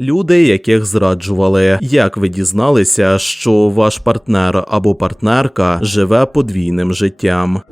Люди, яких зраджували. Як ви дізналися, що ваш партнер або партнерка живе подвійним життям?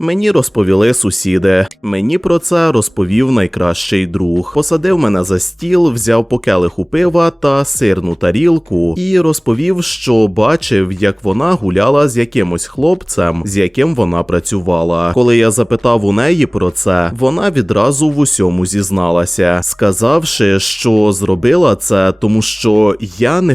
Мені розповіли сусіди. Мені про це розповів найкращий друг. Посадив мене за стіл, взяв по келиху пива та сирну тарілку і розповів, що бачив, як вона гуляла з якимось хлопцем, з яким вона працювала. Коли я запитав у неї про це, вона відразу в усьому зізналася, сказавши, що зробила це, тому що я не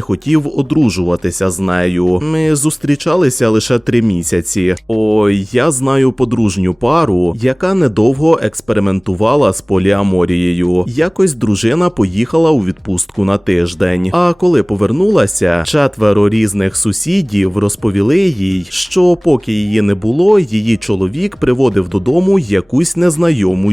хотів одружуватися з нею. Ми зустрічалися лише три місяці. Ой, я знаю подружню пару, яка недовго експериментувала з поліаморією. Якось дружина поїхала у відпустку на тиждень. А коли повернулася, четверо різних сусідів розповіли їй, що поки її не було, її чоловік приводив додому якусь незнайому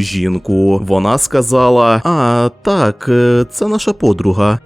жінку. Вона сказала: А, так, е, це наша подруга.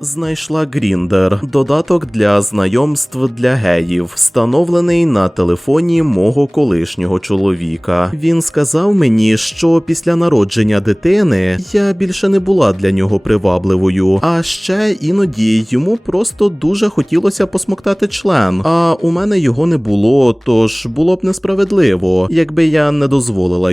Знайшла Гріндер, додаток для знайомств для геїв, встановлений на телефоні мого колишнього чоловіка. Він сказав мені, що після народження дитини я більше не була для нього привабливою, а ще іноді йому просто дуже хотілося посмоктати член. А у мене його не було, тож було б несправедливо, якби я не дозволила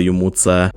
йому це.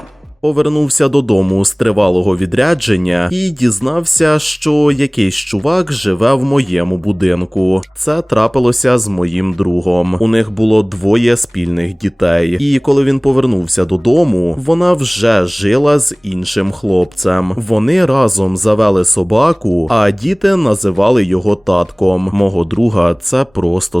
Повернувся додому з тривалого відрядження і дізнався, що якийсь чувак живе в моєму будинку. Це трапилося з моїм другом. У них було двоє спільних дітей. І коли він повернувся додому, вона вже жила з іншим хлопцем. Вони разом завели собаку, а діти називали його татком. Мого друга це просто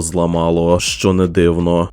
зламало, що не дивно.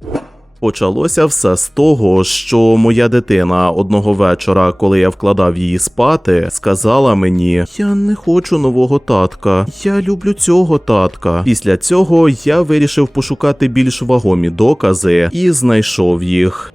Почалося все з того, що моя дитина одного вечора, коли я вкладав її спати, сказала мені: Я не хочу нового татка, я люблю цього татка. Після цього я вирішив пошукати більш вагомі докази і знайшов їх.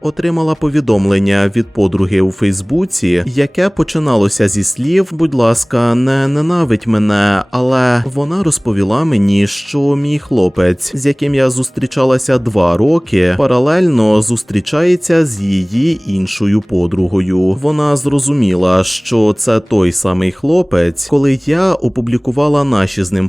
Отримала повідомлення від подруги у Фейсбуці, яке починалося зі слів: будь ласка, не ненавидь мене, але вона розповіла мені, що мій хлопець, з яким я зустрічалася два роки, паралельно зустрічається з її іншою подругою. Вона зрозуміла, що це той самий хлопець, коли я опублікувала наші з ним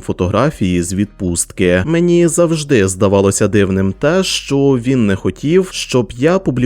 фотографії з відпустки. Мені завжди здавалося дивним те, що він не хотів, щоб я публікувала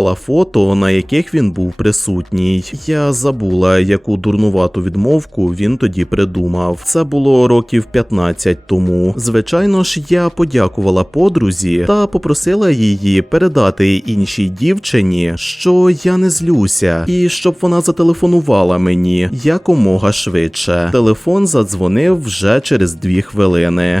фото, на яких він був присутній. Я забула, яку дурнувату відмовку він тоді придумав. Це було років 15 тому. Звичайно ж, я подякувала подрузі та попросила її передати іншій дівчині, що я не злюся, і щоб вона зателефонувала мені якомога швидше. Телефон задзвонив вже через дві хвилини,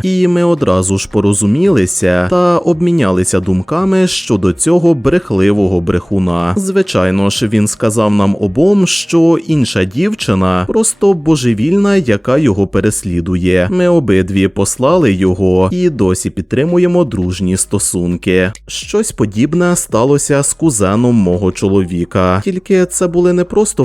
і ми одразу ж порозумілися та обмінялися думками щодо цього брехливого брехуна. Звичайно ж, він сказав нам обом, що інша дівчина просто божевільна, яка його переслідує. Ми обидві послали його і досі підтримуємо дружні стосунки. Щось подібне сталося з кузеном мого чоловіка. Тільки це були не просто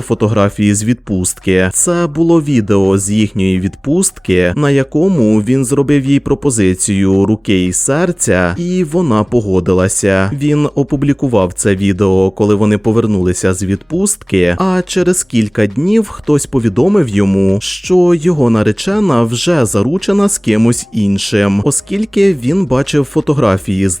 фотографії з відпустки, це було відео з їхньої відпустки, на якому він зробив їй пропозицію руки і серця, і вона погодилася. Він опублікував це відео, коли вони повернулися з відпустки. А через кілька днів хтось повідомив йому, що його наречена вже заручена з кимось іншим, оскільки він бачив фотографії з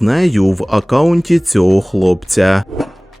нею в акаунті цього хлопця.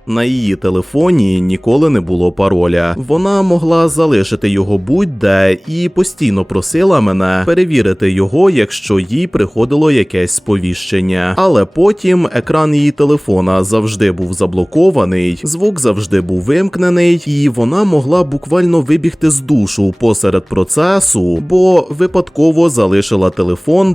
На її телефоні ніколи не було пароля. Вона могла залишити його будь-де і постійно просила мене перевірити його, якщо їй приходило якесь сповіщення. Але потім екран її телефона завжди був заблокований, звук завжди був вимкнений, і вона могла буквально вибігти з душу посеред процесу, бо випадково залишила телефон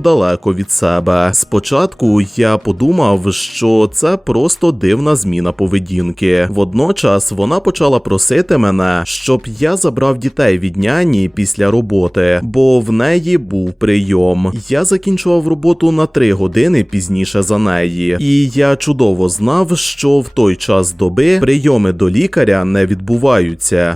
далеко від себе. Спочатку я подумав, що це просто дивна зміна поведінки. Водночас вона почала просити мене, щоб я забрав дітей від няні після роботи, бо в неї був прийом. Я закінчував роботу на три години пізніше за неї, і я чудово знав, що в той час доби прийоми до лікаря не відбуваються.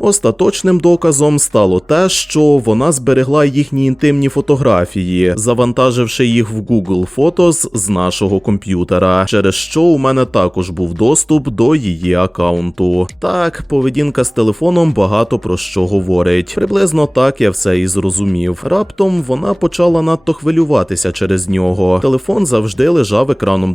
Остаточним доказом стало те, що вона зберегла їхні інтимні фотографії, завантаживши їх в Google Photos з нашого комп'ютера, через що у мене також був доступ до її її акаунту. Так, поведінка з телефоном багато про що говорить. Приблизно так я все і зрозумів. Раптом вона почала надто хвилюватися через нього. Телефон завжди лежав екраном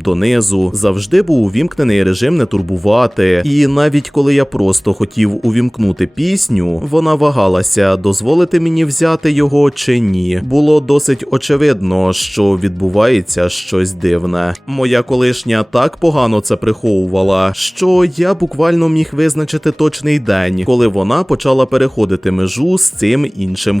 донизу, завжди був увімкнений режим не турбувати. І навіть коли я просто хотів увімкнути пісню, вона вагалася, дозволити мені взяти його чи ні. Було досить очевидно, що відбувається щось дивне. Моя колишня так погано це приховувала, що я буквально міг визначити точний день, коли вона почала переходити межу з цим іншим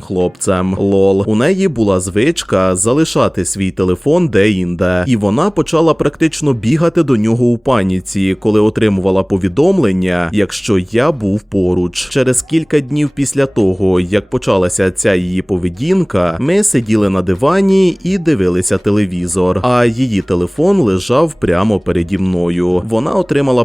хлопцем. Лол, у неї була звичка залишати свій телефон де-інде, і вона почала практично бігати до нього у паніці, коли отримувала повідомлення, якщо я був поруч. Через кілька днів після того, як почалася ця її поведінка, ми сиділи на дивані і дивилися телевізор, а її телефон лежав прямо переді мною. Вона отримала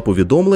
повідомлення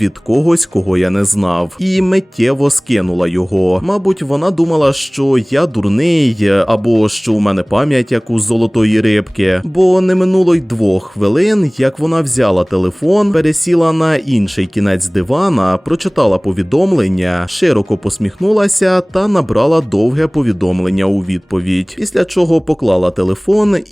від когось, кого я не знав, і миттєво скинула його. Мабуть, вона думала, що я дурний, або що у мене пам'ять як у золотої рибки, бо не минуло й двох хвилин, як вона взяла телефон, пересіла на інший кінець дивана, прочитала повідомлення, широко посміхнулася та набрала довге повідомлення у відповідь, після чого поклала телефон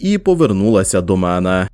і повернулася до мене.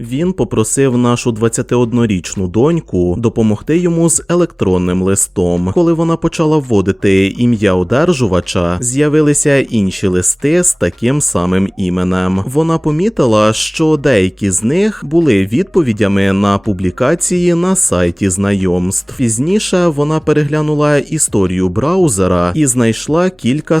Він попросив нашу 21-річну доньку допомогти йому з електронним листом. Коли вона почала вводити ім'я одержувача, з'явилися інші листи з таким самим іменем. Вона помітила, що деякі з них були відповідями на публікації на сайті знайомств. Пізніше вона переглянула історію браузера і знайшла кілька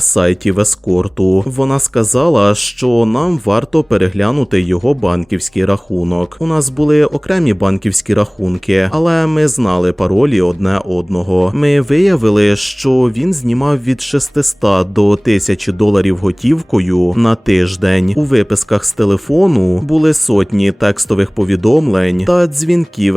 сайтів ескорту. Вона сказала, що нам варто переглянути його банківський рахунок. У нас були окремі банківські рахунки, але ми знали паролі одне одного. Ми виявили, що він знімав від 600 до 1000 доларів готівкою на тиждень. У виписках з телефону були сотні текстових повідомлень та дзвінків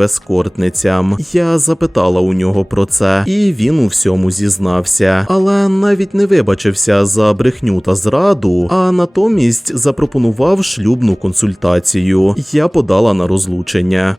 ескортницям. Я запитала у нього про це, і він у всьому зізнався, але навіть не вибачився за брехню та зраду, а натомість запропонував шлюбну консультацію. Я подала на розлучення.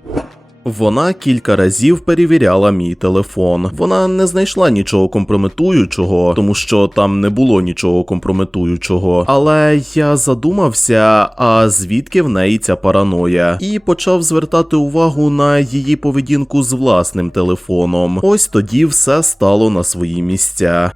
Вона кілька разів перевіряла мій телефон. Вона не знайшла нічого компрометуючого, тому що там не було нічого компрометуючого. Але я задумався, а звідки в неї ця параноя, і почав звертати увагу на її поведінку з власним телефоном. Ось тоді все стало на свої місця.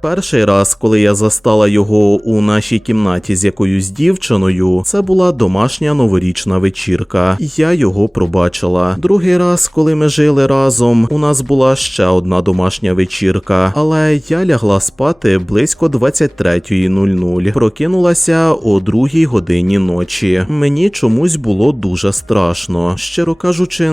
Перший раз, коли я застала його у нашій кімнаті з якоюсь дівчиною, це була домашня новорічна вечірка. Я його пробачила. Другий раз, коли ми жили разом, у нас була ще одна домашня вечірка, але я лягла спати близько 23.00. Прокинулася о другій годині ночі. Мені чомусь було дуже страшно. Щиро кажучи,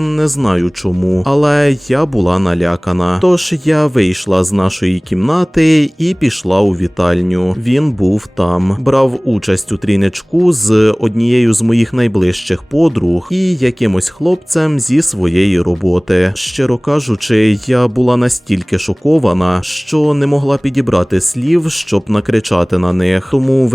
не знаю чому, але я була налякана. Тож я вийшла з нашої кімнати і пішла у вітальню. Він був там, брав участь у тріничку з однією з моїх найближчих подруг і якимось хлопцем зі своєї роботи. Щиро кажучи, я була настільки шокована, що не могла підібрати слів, щоб накричати на них. Тому в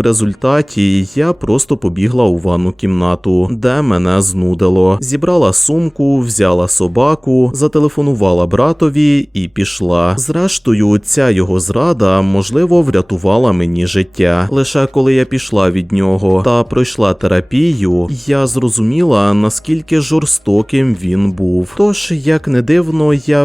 результаті я просто побігла у ванну кімнату, де мене знудило. Зібрала сумку, взяла собаку, зателефонувала братові і пішла. Зрештою, ця його зрада можливо врятувала мені життя. Лише коли я пішла від нього та пройшла терапію, я зрозуміла наскільки жорстоким він був. Тож, як не дивно, я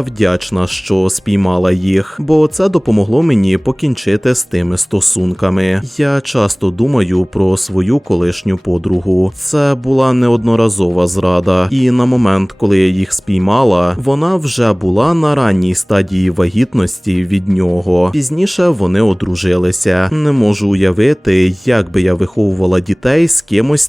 вдячна, що спіймала їх, бо це допомогло мені покінчити з тими стосунками. Я часто думаю про свою колишню подругу. Це була неодноразова зрада, і на момент, коли я їх спіймала, вона вже була на ранній стадії вагітності від нього. Пізніше вони одружилися. Не можу уявити, як би я виховувала дітей з кимось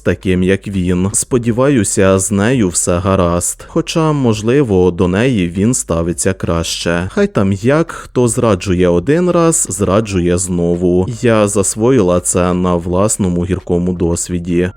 таким, як він. Сподіваюся, з нею все гаразд. Хоча, можливо, до неї він ставиться краще. Хай там як хто зраджує один раз, зраджує знову. Я засвоїла це на власному гіркому досвіді.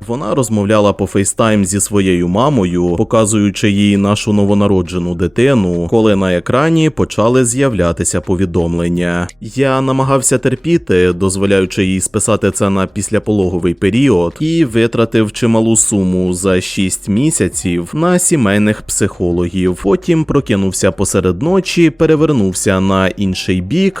Вона розмовляла по фейстайм зі своєю мамою, показуючи їй нашу новонароджену дитину, коли на екрані почали з'являтися повідомлення. Я намагався терпіти, дозволяючи їй списати це на післяпологовий період, і витратив чималу суму за 6 місяців на сімейних психологів. Потім прокинувся посеред ночі, перевернувся на інший бік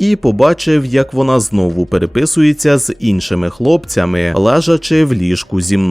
і побачив, як вона знову переписується з іншими хлопцями, лежачи в ліжку зі мною.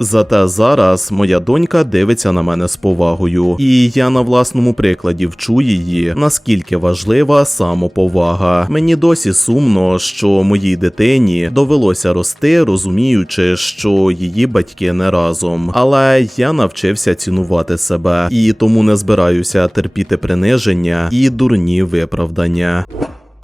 Зате зараз моя донька дивиться на мене з повагою, і я на власному прикладі вчу її, наскільки важлива самоповага. Мені досі сумно, що моїй дитині довелося рости, розуміючи, що її батьки не разом. Але я навчився цінувати себе і тому не збираюся терпіти приниження і дурні виправдання.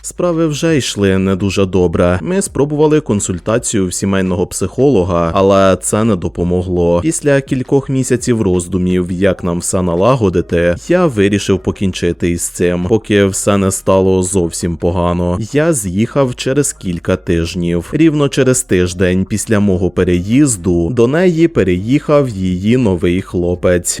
Справи вже йшли не дуже добре. Ми спробували консультацію в сімейного психолога, але це не допомогло. Після кількох місяців роздумів, як нам все налагодити, я вирішив покінчити із цим, поки все не стало зовсім погано. Я з'їхав через кілька тижнів. Рівно через тиждень після мого переїзду до неї переїхав її новий хлопець,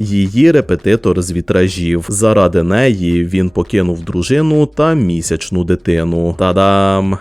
її репетитор з вітражів. Заради неї він покинув дружину та місячну дитину. Moreno. Tadam!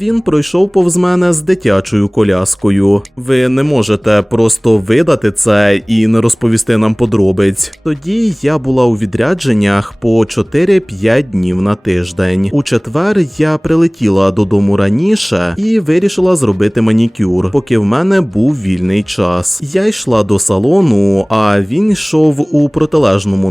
Він пройшов повз мене з дитячою коляскою. Ви не можете просто видати це і не розповісти нам подробиць. Тоді я була у відрядженнях по 4-5 днів на тиждень. У четвер я прилетіла додому раніше і вирішила зробити манікюр, поки в мене був вільний час. Я йшла до салону, а він йшов у протилежному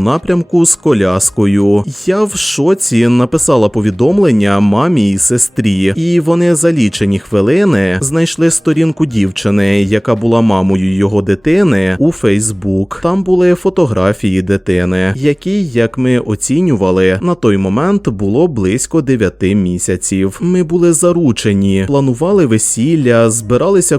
напрямку з коляскою. Я в шоці написала повідомлення мамі і сестрі, і вони за лічені хвилини знайшли сторінку дівчини, яка була мамою його дитини, у Фейсбук. Там були фотографії дитини, які, як ми оцінювали, на той момент було близько 9 місяців. Ми були заручені, планували весілля, збиралися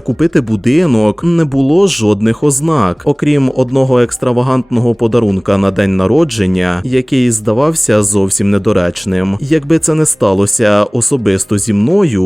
купити будинок. Не було жодних ознак, окрім одного екстравагантного подарунка на день народження, який здавався зовсім недоречним. Якби це не сталося особисто зі мною,